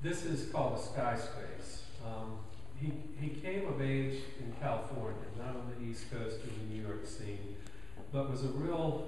This is called a sky space. Um, he, he came of age in California, not on the East Coast or the New York scene, but was a real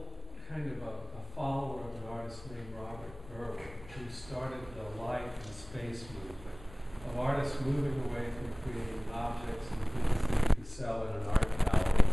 kind of a, a follower of an artist named Robert Irwin, who started the light and space movement of artists moving away from creating objects and things that you could sell in an art gallery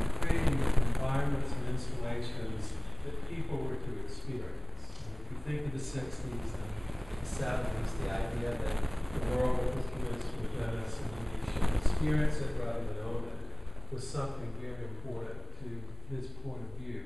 and creating environments and installations that people were to experience. And if you think of the 60s and the 70s, the idea that the world was his with Venice and Venetian, experience it rather than own it, was something very important to his point of view.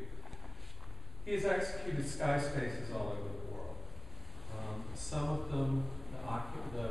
He has executed sky spaces all over the world. Um, some of them, the, the,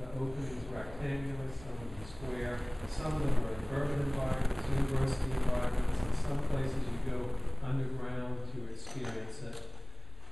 the openings rectangular, some of them square, some of them are in urban environments, university environments, and some places you go underground to experience it.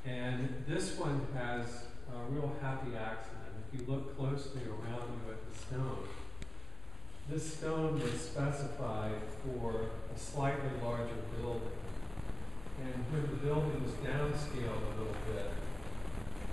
And this one has a real happy accident. If you look closely around you at the stone, this stone was specified for a slightly larger building. And when the building was downscaled a little bit,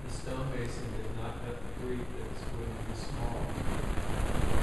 the stone basin did not have the breathe that going to be small.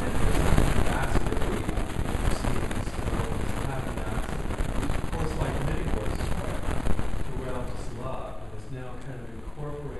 And this basket we see stone happy accident. Of course, like many just loved and is now kind of this accident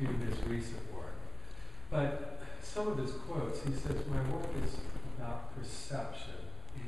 into his recent work. But some of his quotes, he says, My work is about perception,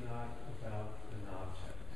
not about an object.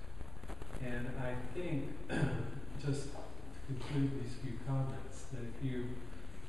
And I think, just to conclude these few comments, that if you,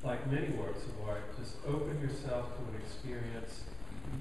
like many works of art, just open yourself to an experience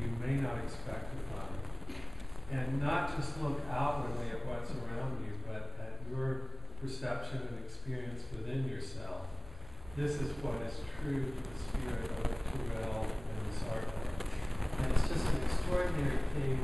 you may not expect to find, and not just look outwardly at what's around you, but at your perception and experience within yourself, this is what is true to the spirit of Turrell and his artwork. And it's just an extraordinary thing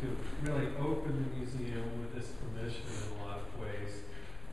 to really open the museum with this permission in a lot of ways,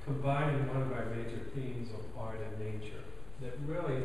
combining one of our major themes of art and nature that really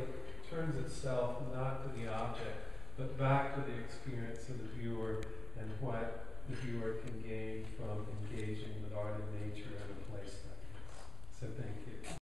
turns itself not to the object, but back to the experience of the viewer and what the viewer can gain from engaging with art and nature